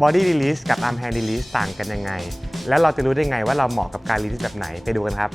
body release กับ arm hand release ต่างกันยังไง และเราจะรู้ได้ไงว่าเราเหมาะกับการ release แบบไหนไปดูกันครับ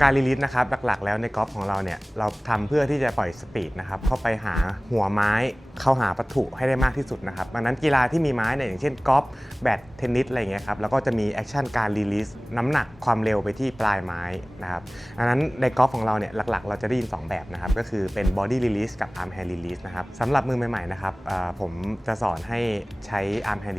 การรีลิสนะครับหลักๆ แล้วในกอล์ฟของเราเนี่ยเราทำเพื่อที่จะปล่อยสปีดนะครับเข้าไปหาหัวไม้เข้าหาวัตถุให้ได้มากที่สุดนะครับดังนั้นกีฬาที่มีไม้เนี่ยอย่างเช่นกอล์ฟแบดเทนนิสอะไรอย่างเงี้ยครับแล้วก็จะมีแอคชั่นการรีลิสน้ำหนักความเร็วไปที่ปลายไม้นะครับดังนั้นในกอล์ฟของเราเนี่ยหลักๆ เราจะได้ยิน 2 แบบนะครับ ก็คือเป็น body release กับ arm hand release นะครับสำหรับมือใหม่ๆนะครับผมจะสอนให้ใช้ arm hand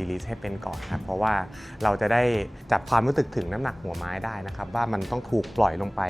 release ให้เป็นก่อนครับเพราะว่าเราจะได้จับความรู้สึกถึงน้ำหนักหัวไม้ได้นะครับว่ามันต้องถูกปล่อยลงไป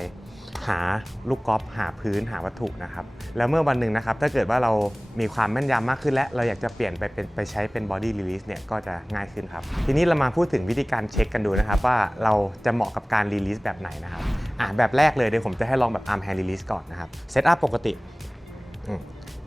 หาลูกกอล์ฟหาพื้นหาวัตถุนะครับแล้วเมื่อวันหนึ่งนะครับถ้าเกิดว่าเรามีความแม่นยำมากขึ้นและเราอยากจะเปลี่ยนไปเป็นไปใช้เป็น body release เนี่ยก็จะง่ายขึ้นครับ ทีนี้เรามาพูดถึงวิธีการเช็คกันดูนะครับ ว่าเราจะเหมาะกับการ release แบบไหนนะครับอะแบบแรกเลยเดี๋ยวผมจะให้ลองแบบ arm hand release ก่อนนะครับเซตอัพปกติ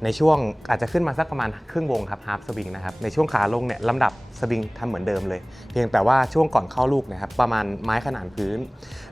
ในช่วงอาจจะขึ้นมาสักประมาณครึ่งวงครับ half swing นะครับในช่วงขาลงเนี่ยลำดับสวิงทำเหมือนเดิมเลย เพียงแต่ว่าช่วงก่อนเข้าลูกนะครับประมาณไม้ขนานพื้น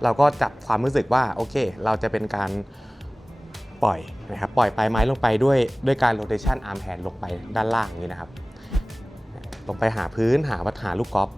เราก็จับความรู้สึกว่าโอเค เราจะเป็นการ ปล่อยนะครับปล่อยปลายไม้ลงไปด้วยด้วยการโรเตชันอาร์มแฮนลงไปด้านล่างนี้นะครับ ลงไปหาพื้นหาวัฏหาลูกกอล์ฟ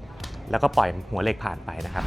แล้วก็ปล่อยหัวเหล็กผ่านไปนะครับ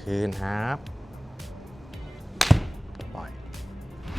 คืนครับ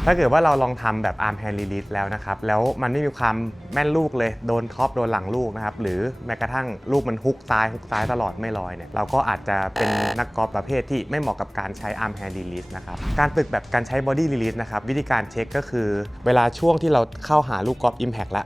ถ้าเกิดว่าเราลองทำแบบ arm hand release แล้วนะครับ แล้วมันไม่มีความแม่นลูกเลย โดนท็อปโดนหลังลูกนะครับ หรือแม้กระทั่งลูกมันฮุกซ้ายฮุกซ้ายตลอดไม่ลอยเนี่ย เราก็อาจจะเป็นนักกอล์ฟประเภทที่ไม่เหมาะกับการใช้ arm hand release นะครับ การฝึกแบบการใช้ body release นะครับ วิธีการเช็คก็คือ เวลาช่วงที่เราเข้าหาลูกกอล์ฟ impact แล้ว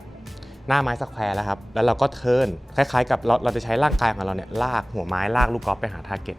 หน้าไม้สแควร์แล้วครับ แล้วเราก็เทิร์นคล้ายๆ กับเราเราจะใช้ร่างกายของเราเนี่ยลากหัวไม้ลากลูกกอล์ฟไปหาทาร์เก็ต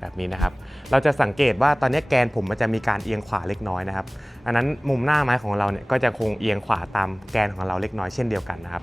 แบบนี้นะครับ เราจะสังเกตว่าตอนนี้แกนผมมันจะมีการเอียงขวาเล็กน้อยนะครับ อันนั้นมุมหน้าไม้ของเราเนี่ยก็จะคงเอียงขวาตามแกนของเราเล็กน้อยเช่นเดียวกันนะครับ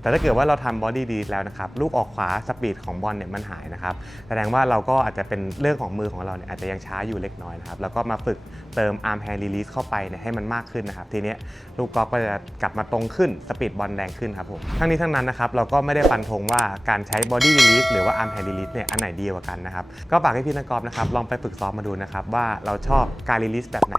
แต่ถ้าเกิดว่าเราทำบอดี้ดีแล้วนะครับ ลูกออกขวาสปีดของบอลเนี่ยมันหายนะครับ แสดงว่าเราก็อาจจะเป็นเรื่องของมือของเราเนี่ยอาจจะยังช้าอยู่เล็กน้อยนะครับ แล้วก็มาฝึกเติม arm hand release เข้าไปเนี่ยให้มันมากขึ้นนะครับ ทีนี้ลูกกอล์ฟก็จะกลับมาตรงขึ้นสปีดบอลแรงขึ้นครับผม ทั้งนี้ทั้งนั้นนะครับเราก็ไม่ได้ฟันธงว่าการใช้ body release หรือว่า arm hand release เนี่ยอันไหนดีกว่ากันนะครับ ก็ฝากให้พี่นักกอล์ฟนะครับลองไปฝึกซ้อมมาดูนะครับว่าเราชอบการ release แบบไหน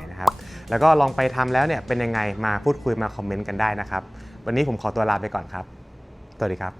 นะครับ แล้วก็ลองไปทำแล้วเนี่ยเป็นยังไงมาพูดคุยมาคอมเมนต์กันได้นะครับวันนี้ผมขอตัวลาไปก่อนครับ สวัสดีครับ